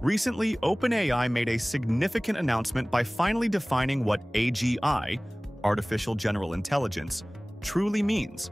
Recently, OpenAI made a significant announcement by finally defining what AGI, Artificial General Intelligence, truly means.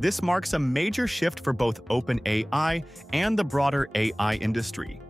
This marks a major shift for both OpenAI and the broader AI industry.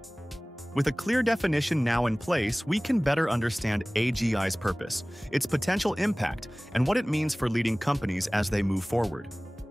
With a clear definition now in place, we can better understand AGI's purpose, its potential impact, and what it means for leading companies as they move forward.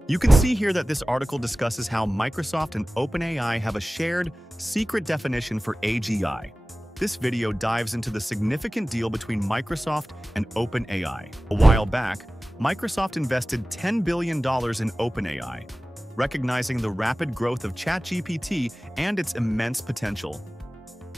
You can see here that this article discusses how Microsoft and OpenAI have a shared, secret definition for AGI. This video dives into the significant deal between Microsoft and OpenAI. A while back, Microsoft invested $10 billion in OpenAI, recognizing the rapid growth of ChatGPT and its immense potential.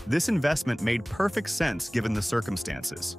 This investment made perfect sense given the circumstances.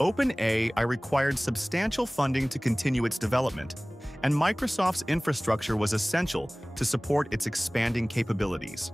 OpenAI required substantial funding to continue its development, and Microsoft's infrastructure was essential to support its expanding capabilities.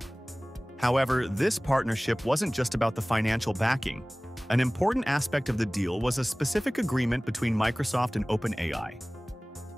However, this partnership wasn't just about the financial backing. An important aspect of the deal was a specific agreement between Microsoft and OpenAI.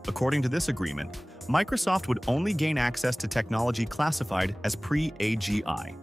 According to this agreement, Microsoft would only gain access to technology classified as pre-AGI,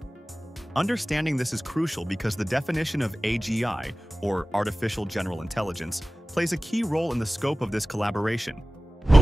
Understanding this is crucial because the definition of AGI, or Artificial General Intelligence, plays a key role in the scope of this collaboration.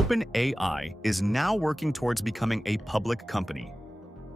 OpenAI is now working towards becoming a public company.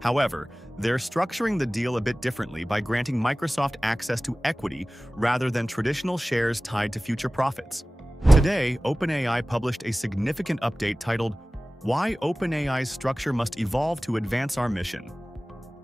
However, they're structuring the deal a bit differently by granting Microsoft access to equity rather than traditional shares tied to future profits. Today, OpenAI published a significant update titled, Why OpenAI's Structure Must Evolve to Advance Our Mission.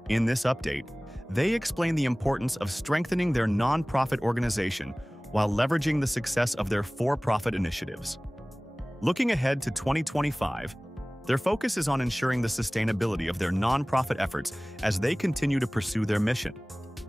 In this update, they explain the importance of strengthening their nonprofit organization while leveraging the success of their for-profit initiatives. Looking ahead to 2025, their focus is on ensuring the sustainability of their nonprofit efforts as they continue to pursue their mission.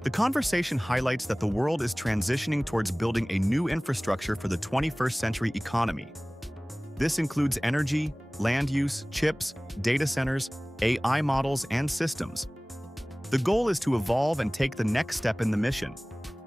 The conversation highlights that the world is transitioning towards building a new infrastructure for the 21st century economy. This includes energy, land use, chips, data centers, AI models, and systems, the goal is to evolve and take the next step in the mission,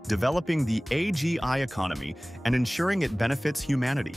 developing the AGI economy and ensuring it benefits humanity.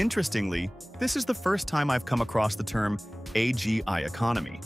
Interestingly, this is the first time I've come across the term AGI economy.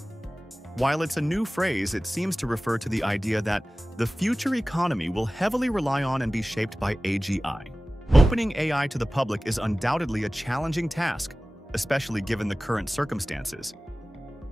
While it's a new phrase, it seems to refer to the idea that the future economy will heavily rely on and be shaped by AGI. Opening AI to the public is undoubtedly a challenging task, especially given the current circumstances.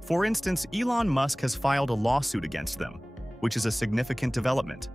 For instance, Elon Musk has filed a lawsuit against them, which is a significant development.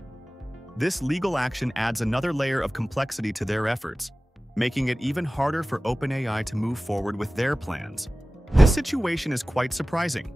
This legal action adds another layer of complexity to their efforts, making it even harder for OpenAI to move forward with their plans. This situation is quite surprising.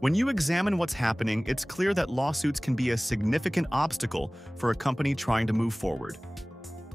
When you examine what's happening, it's clear that lawsuits can be a significant obstacle for a company trying to move forward.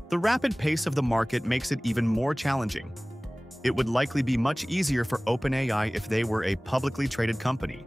The rapid pace of the market makes it even more challenging, it would likely be much easier for OpenAI if they were a publicly traded company.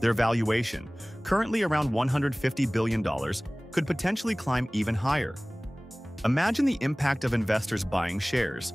Their valuation, currently around $150 billion, could potentially climb even higher. Imagine the impact of investors buying shares.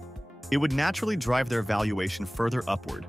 It would naturally drive their valuation further upward.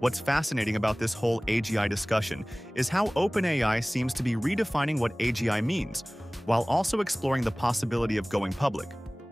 What's fascinating about this whole AGI discussion is how OpenAI seems to be redefining what AGI means, while also exploring the possibility of going public.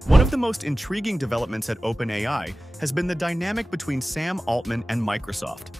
One of the most intriguing developments at OpenAI has been the dynamic between Sam Altman and Microsoft.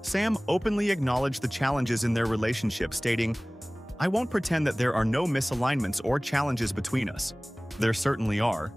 Sam openly acknowledged the challenges in their relationship, stating, I won't pretend that there are no misalignments or challenges between us. There certainly are.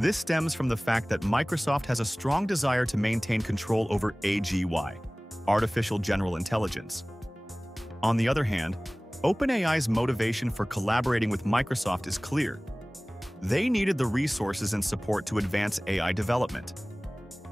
This stems from the fact that Microsoft has a strong desire to maintain control over AGI, Artificial General Intelligence. On the other hand, OpenAI's motivation for collaborating with Microsoft is clear they needed the resources and support to advance AI development.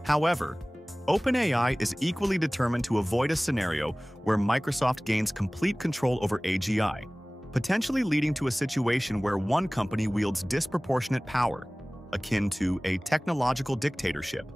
However, OpenAI is equally determined to avoid a scenario where Microsoft gains complete control over AGI, potentially leading to a situation where one company wields disproportionate power, akin to a technological dictatorship.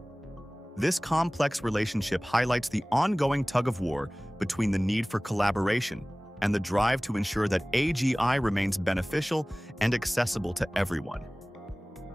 This complex relationship highlights the ongoing tug-of-war between the need for collaboration and the drive to ensure that AGI remains beneficial and accessible to everyone.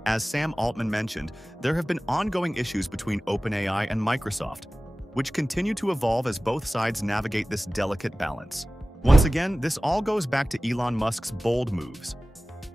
As Sam Altman mentioned, there have been ongoing issues between OpenAI and Microsoft, which continue to evolve as both sides navigate this delicate balance. Once again, this all goes back to Elon Musk's bold moves.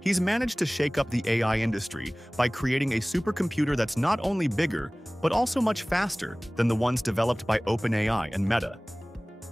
He's managed to shake up the AI industry by creating a supercomputer that's not only bigger, but also much faster than the ones developed by OpenAI and Meta.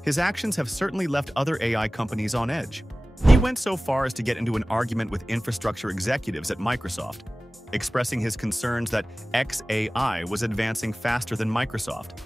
his actions have certainly left other AI companies on edge. He went so far as to get into an argument with infrastructure executives at Microsoft, expressing his concerns that xAI was advancing faster than Microsoft.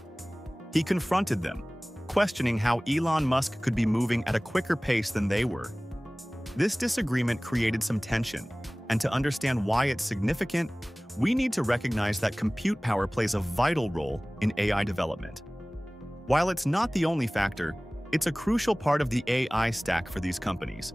He confronted them, questioning how Elon Musk could be moving at a quicker pace than they were. This disagreement created some tension, and to understand why it's significant, we need to recognize that compute power plays a vital role in AI development. While it's not the only factor, it's a crucial part of the AI stack for these companies.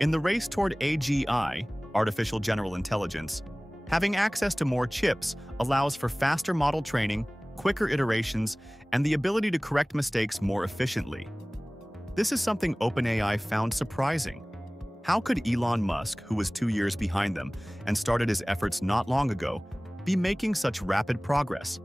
In the race toward AGI, artificial general intelligence, having access to more chips allows for faster model training, quicker iterations, and the ability to correct mistakes more efficiently. This is something OpenAI found surprising. How could Elon Musk, who was two years behind them and started his efforts not long ago, be making such rapid progress?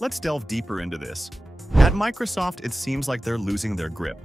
Let's delve deeper into this. At Microsoft, it seems like they're losing their grip.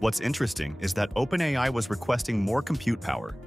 What's interesting is that OpenAI was requesting more compute power.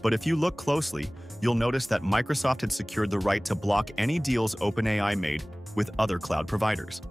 But if you look closely, you'll notice that Microsoft had secured the right to block any deals OpenAI made with other cloud providers.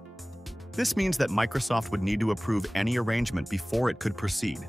This means that Microsoft would need to approve any arrangement before it could proceed.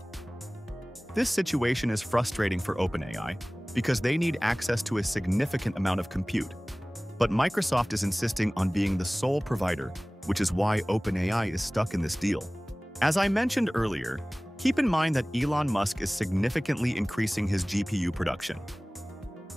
This situation is frustrating for OpenAI because they need access to a significant amount of compute. But Microsoft is insisting on being the sole provider which is why OpenAI is stuck in this deal. As I mentioned earlier, keep in mind that Elon Musk is significantly increasing his GPU production.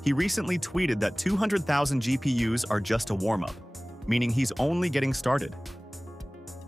He recently tweeted that 200,000 GPUs are just a warm-up, meaning he's only getting started.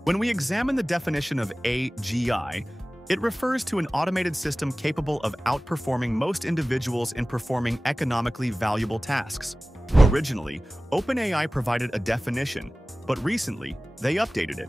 When we examine the definition of AGI, it refers to an automated system capable of outperforming most individuals in performing economically valuable tasks. Originally, OpenAI provided a definition, but recently, they updated it,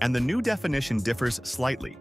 and the new definition differs slightly.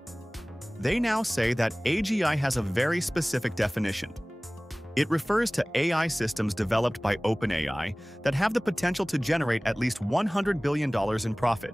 They now say that AGI has a very specific definition. It refers to AI systems developed by OpenAI that have the potential to generate at least $100 billion in profit.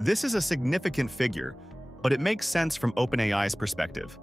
This is a significant figure, but it makes sense from OpenAI's perspective.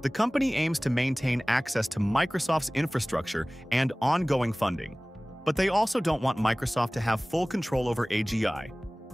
The company aims to maintain access to Microsoft's infrastructure and ongoing funding, but they also don't want Microsoft to have full control over AGI,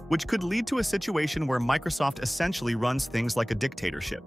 which could lead to a situation where Microsoft essentially runs things like a dictatorship.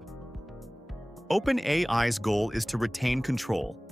OpenAI's goal is to retain control.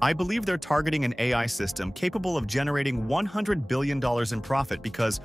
I believe they're targeting an AI system capable of generating $100 billion in profit because,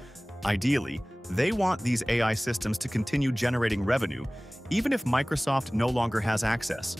ideally, they want these AI systems to continue generating revenue, even if Microsoft no longer has access.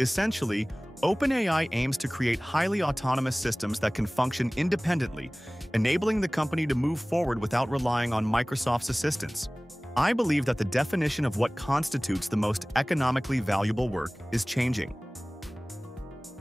Essentially, OpenAI aims to create highly autonomous systems that can function independently, enabling the company to move forward without relying on Microsoft's assistance. I believe that the definition of what constitutes the most economically valuable work is changing.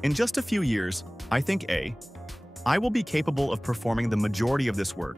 In just a few years, I think A, I will be capable of performing the majority of this work.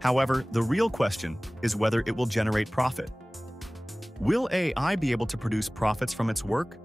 However, the real question is whether it will generate profit. Will AI be able to produce profits from its work?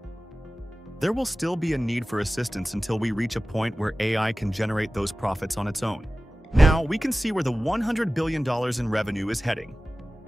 there will still be a need for assistance until we reach a point where AI can generate those profits on its own. Now, we can see where the $100 billion in revenue is heading.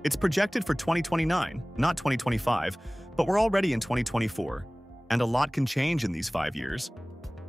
It's projected for 2029, not 2025, but we're already in 2024, and a lot can change in these five years.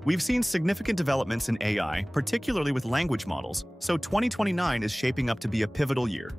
We've seen significant developments in AI, particularly with language models, so 2029 is shaping up to be a pivotal year.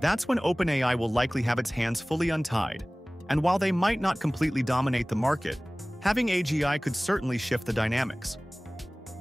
That's when OpenAI will likely have its hands fully untied, and while they might not completely dominate the market, having AGI could certainly shift the dynamics.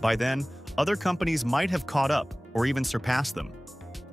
By then, other companies might have caught up or even surpassed them.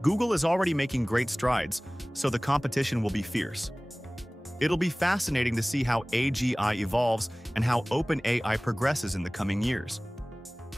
Google is already making great strides, so the competition will be fierce. It'll be fascinating to see how AGI evolves and how OpenAI progresses in the coming years.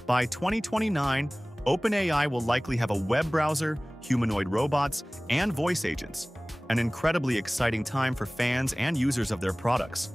By 2029, OpenAI will likely have a web browser, humanoid robots, and voice agents, an incredibly exciting time for fans and users of their products.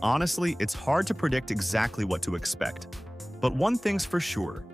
Honestly, it's hard to predict exactly what to expect. But one thing's for sure,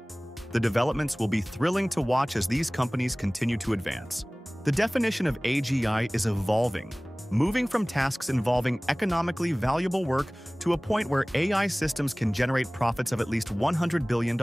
the developments will be thrilling to watch as these companies continue to advance. The definition of AGI is evolving, moving from tasks involving economically valuable work to a point where AI systems can generate profits of at least $100 billion.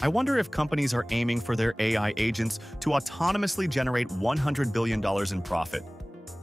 I wonder if companies are aiming for their AI agents to autonomously generate $100 billion in profit,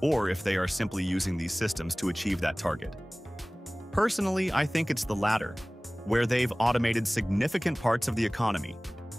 or if they are simply using these systems to achieve that target. Personally, I think it's the latter, where they've automated significant parts of the economy.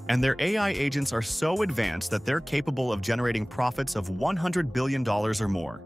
and their AI agents are so advanced that they're capable of generating profits of $100 billion or more.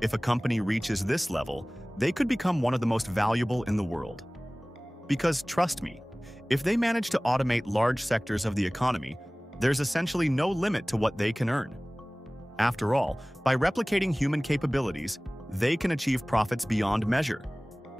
If a company reaches this level, they could become one of the most valuable in the world. Because trust me, if they manage to automate large sectors of the economy, there's essentially no limit to what they can earn. After all, by replicating human capabilities, they can achieve profits beyond measure.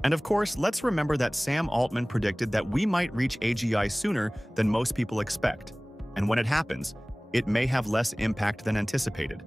And of course, let's remember that Sam Altman predicted that we might reach AGI sooner than most people expect. And when it happens, it may have less impact than anticipated.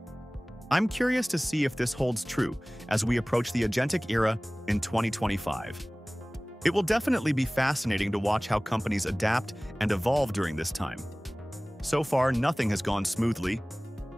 I'm curious to see if this holds true as we approach the agentic era in 2025. It will definitely be fascinating to watch how companies adapt and evolve during this time. So far, nothing has gone smoothly,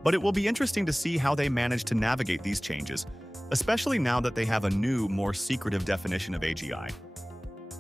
but it will be interesting to see how they manage to navigate these changes, especially now that they have a new, more secretive definition of AGI.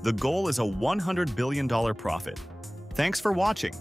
The goal is a $100 billion profit. Thanks for watching.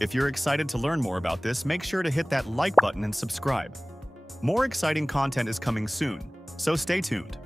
If you're excited to learn more about this, make sure to hit that like button and subscribe. More exciting content is coming soon, so stay tuned.